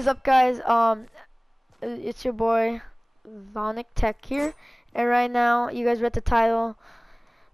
is up, guys? Um, it's your boy Vonic Tech here, and right now you guys read the title.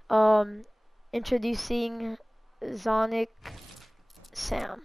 Um, introducing Zonic Sam.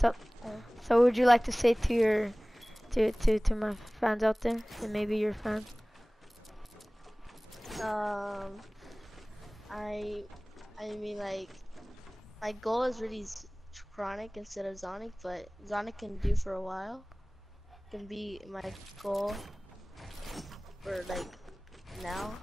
So, so would you like to say to your to to to my fans out there, and maybe your fans? Um, I, I mean like, my goal is really chronic instead of Zonic, but Zonic can do for a while. Can be my goal for like now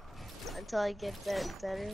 until I get bet better.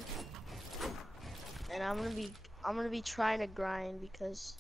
And I'm gonna be, I'm gonna be trying to grind because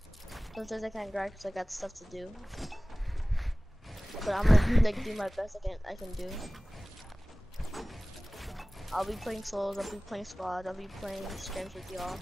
sometimes I can't grind because I got stuff to do. But I'm gonna like do my best I can, I can do. I'll be playing solos, I'll be playing squad, I'll be playing scrims with y'all.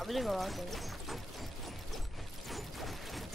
I'll be doing a lot of things.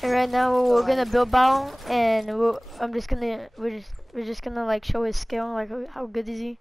And right now we're gonna build battle, and we'll, I'm just gonna we're just we're just gonna like show his skill, like how- good is he?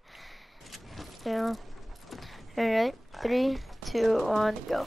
You know. Alright, three, two, one, go.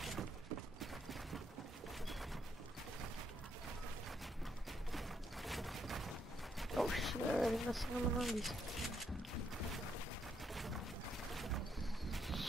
Oh shit! I already messing up on these.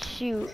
Shoot.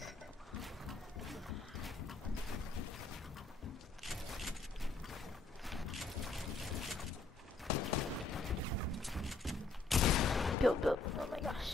Build, build. Oh my gosh.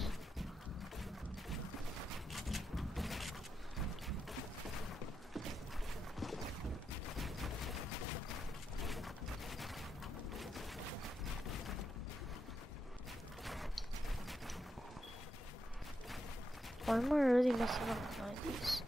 Why am I already messing up my these?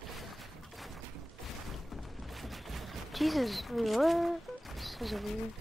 Jesus, wait, what? This is a weird.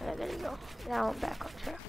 Yeah, there you go. Now I'm back on track.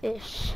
Ish.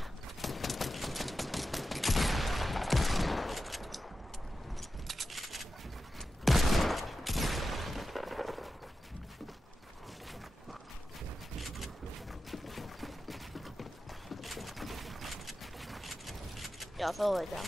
Yeah, I fell right down.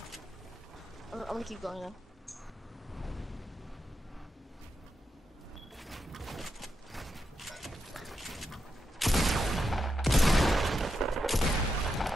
I'm, I'm gonna keep going now.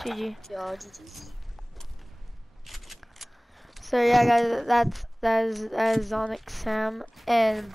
GG. Yo, GG's. So yeah, guys, that's that is that is Zonic Sam, and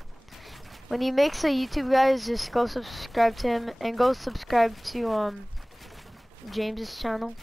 when he makes a YouTube, guys, just go subscribe to him and go subscribe to um James's channel,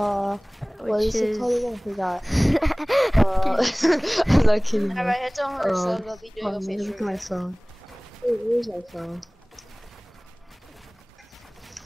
Uh, what is is. it called again? I forgot. Uh, I'm not kidding. Alright, head to her, so Um, I'll be doing a look at my phone. Wait, where's my phone?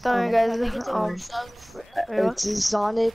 Sorry, um, guys. I get Um, subs. It's Zonic.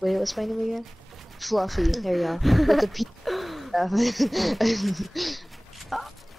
Wait, what's my name again? Fluffy. There you go. With the P.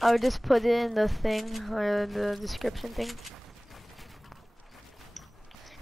I would just put it in the thing or the description thing.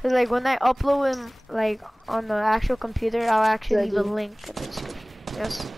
Cause like when I upload him like on the actual computer, I'll actually leave a link in the description. Yes.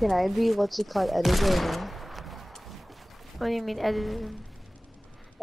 Can I be what's it called? Editor? No? What do you mean edited?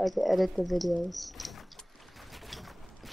I can edit the videos.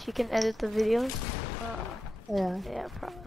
She can edit the videos. Uh, Yeah. yeah, probably.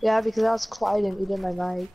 Yeah, because I was quiet and eating my mic.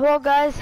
Well, guys,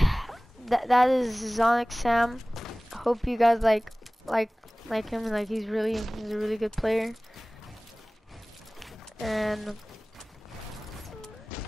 that that is Zonic Sam. Hope you guys like like like him. Like he's really he's a really good player. And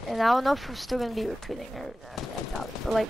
and I don't know if we're still gonna be recruiting or it. But like,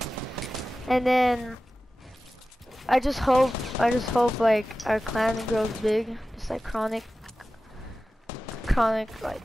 and then I just hope I just hope like our clan grows big, just like Chronic. Chronic like,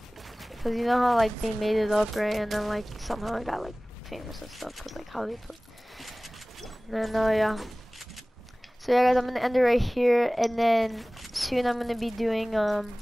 cause you know how like they made it up right, and then like somehow it got like famous and stuff because like how they play. And then uh, yeah. So yeah, guys, I'm gonna end it right here, and then soon I'm gonna be doing um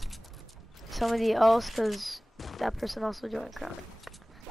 somebody else because that person also joined Chronic.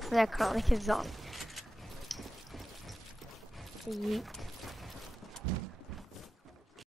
And that Chronic is on. Yeet.